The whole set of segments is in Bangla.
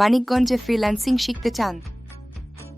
মানিকগঞ্জে ফ্রিল্যান্সিং শিখতে চান?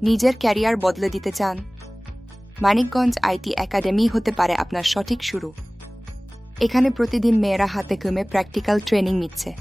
নিজের ক্যারিয়ার বদলে দিতে চান? মানিকগঞ্জ আইটি একাডেমি হতে পারে আপনার সঠিক শুরু। এখানে প্রতিদিন মেয়েরা হাতে কমে প্র্যাকটিক্যাল ট্রেনিং নিচ্ছে।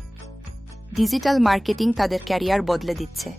ডিজিটাল মার্কেটিং তাদের ক্যারিয়ার বদলে দিচ্ছে।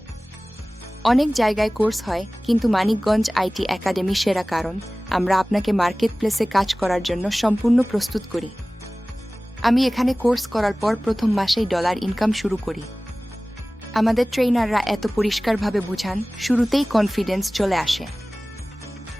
অনেক জায়গায় কোর্স হয়, কিন্তু মানিকগঞ্জ আইটি একাডেমি সেরা কারণ, আমরা আপনাকে মার্কেট প্লেসে কাজ করার জন্য সম্পূর্ণ প্রস্তুত করি। আমি এখানে কোর্স করার পর প্রথম মাসেই ডলার ইনকাম শুরু করি। আমাদের ট্রেনাররা এত পরিষ্কারভাবে বুঝান, শুরুতেই কনফিডেন্স চলে আসে।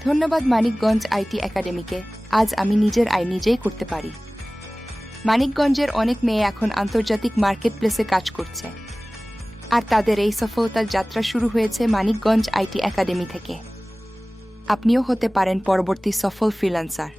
ধন্যবাদ মানিকগঞ্জ আইটি একাডেমিকে, আজ আমি নিজের আয় নিজেই করতে পারি। মানিকগঞ্জের অনেক মেয়ে এখন আন্তর্জাতিক মার্কেট প্লেসে কাজ করছে। আর তাদের এই সফলতার যাত্রা শুরু হয়েছে মানিকগঞ্জ আইটি একাডেমি থেকে। আপনিও হতে পারেন পরবর্তী সফল ফ্রিল্যান্সার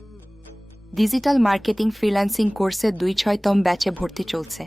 ডিজিটাল মার্কেটিং ফ্রিল্যান্সিং কোর্সে দুই ছয়তম ব্যাচে ভর্তি চলছে।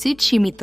সিট সীমিত।